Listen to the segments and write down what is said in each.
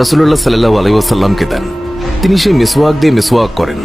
রসুল্লাহ সাল্লাহ আলাইসাল্লামকে দেন। তিনি সেই মিসওয়াক দিয়ে মিসওয়াক করেন।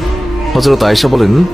হজরত আয়েশা বলেন,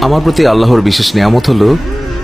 আমার প্রতি আল্লাহর বিশেষ নিয়ামত হল,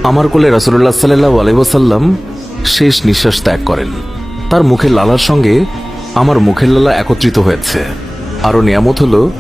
আমার কোলে রসুল্লাহ সাল্লাহ আলাইসাল্লাম শেষ নিঃশ্বাস ত্যাগ করেন। তার মুখের লালার সঙ্গে আমার মুখের লালা একত্রিত হয়েছে। আরও নিয়ামত হল,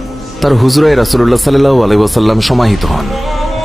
তার হুজরায় রাসুল্লাহ সাল্লাহ আলাইসাল্লাম সমাহিত হন।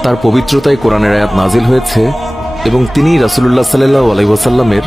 তার পবিত্রতায় কোরআনের আয়াত নাজিল হয়েছে এবং তিনি রাসুল্লাহ সাল্লাহ আলাইসাল্লামের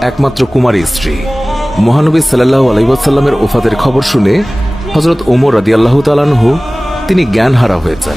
একমাত্র কুমারী স্ত্রী। মহানবী সাল্লাহ আলাইসাল্লামের ওফাতের খবর শুনে হজরত ওমর রাদি আল্লাহ তালানহু তিনি জ্ঞান হারা হয়ে যান।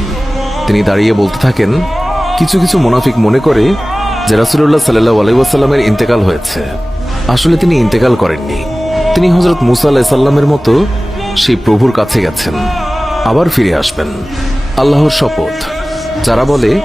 তিনি দাঁড়িয়ে বলতে থাকেন, কিছু কিছু মুনাফিক মনে করে যে রাসুল্লাহ সাল্লাহ আলাইসাল্লামের ইন্তেকাল হয়েছে। আসলে তিনি ইন্তেকাল করেননি। তিনি হজরত মুসা আলাহিসাল্লামের মতো সেই প্রভুর কাছে গেছেন। আবার ফিরে আসবেন। আল্লাহর শপথ। যারা বলে,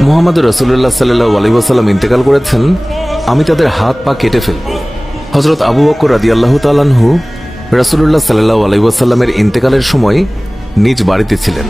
মোহাম্মদ রসুল্লাহ সাল্লাহ আলাইসাল্লাম ইন্তেকাল করেছেন, আমি তাদের হাত পা কেটে ফেলব। হজরত আবু বকর রাদি আল্লাহ তালানহু রসুল্লাহ সাল্লাহ আলাইসাল্লামের ইন্তেকালের সময় নিজ বাড়িতে ছিলেন।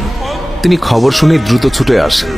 তিনি খবর শুনে দ্রুত ছুটে আসেন।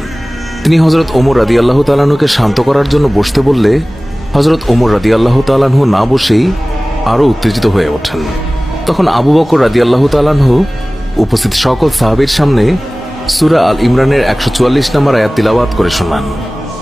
তিনি হজরত ওমর রাদি আল্লাহ তালানুকে শান্ত করার জন্য বসতে বললে হজরত ওমর রাদি আল্লাহ তালানহু না বসেই আরও উত্তেজিত হয়ে ওঠেন। তখন আবু বকর রাদি আল্লাহ তালানহু উপস্থিত সকল সাহাবির সামনে সুরা আল ইমরানের একশো চুয়াল্লিশ নম্বর আয়াত তিলাওয়াত করে শোনান।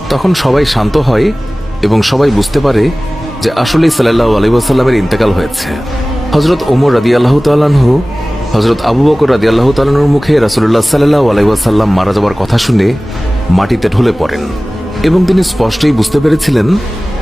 তখন সবাই শান্ত হয় এবং সবাই বুঝতে পারে যে আসলেই সাল্লাহ আলাইসাল্লামের ইন্তেকাল হয়েছে। হজরত ওমর রাদি আল্লাহ তালানহু হজরত আবু বকর রাদি আল্লাহ তালানুর মুখে রাসুল্লাহ সাল্লাহ আলাইসাল্লাম মারা যাওয়ার কথা শুনে মাটিতে ঢলে পড়েন এবং তিনি স্পষ্টই বুঝতে পেরেছিলেন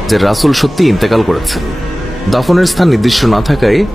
যে রাসুল সত্যি ইন্তেকাল করেছেন। দাফনের স্থান নির্দিষ্ট না থাকায়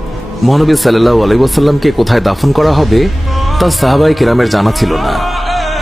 মহানবী সাল্লাহ আলাইসাল্লামকে কোথায় দাফন করা হবে তা সাহাবাই কেরামের জানা ছিল না।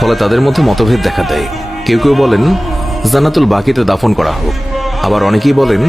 ফলে তাদের মধ্যে মতভেদ দেখা দেয়। কেউ কেউ বলেন জানাতুল বাকিতে দাফন করা হোক। আবার অনেকেই বলেন,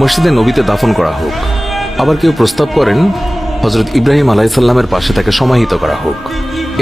মসজিদে নবীতে দাফন করা হোক। আবার কেউ প্রস্তাব করেন হজরত ইব্রাহিম আলাইসাল্লামের পাশে তাকে সমাহিত করা হোক।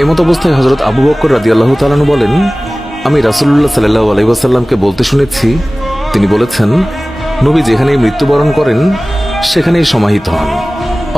এমত অবস্থায় হজরত আবু বক্কর রাদি আল্লাহ তালানু বলেন, আমি রাসুল্লাহ সাল্লাহ আলাইসাল্লামকে বলতে শুনেছি, তিনি বলেছেন, নবী যেখানেই মৃত্যুবরণ করেন, সেখানেই সমাহিত হন।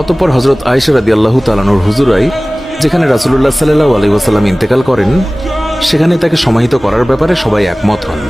অতঃপর হজরত আয়েশা রাদি আল্লাহ তালানুর হুজুরাই, যেখানে রাসুল্লাহ সাল্লাহ আলাইসাল্লাম ইন্তেকাল করেন, সেখানে তাকে সমাহিত করার ব্যাপারে সবাই একমত হন।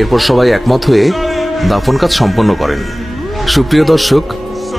এরপর সবাই একমত হয়ে দাফন কাজ সম্পন্ন করেন। সুপ্রিয় দর্শক,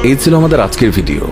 এই ছিল আমাদের আজকের ভিডিও।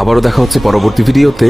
আবারও দেখা হচ্ছে পরবর্তী ভিডিওতে।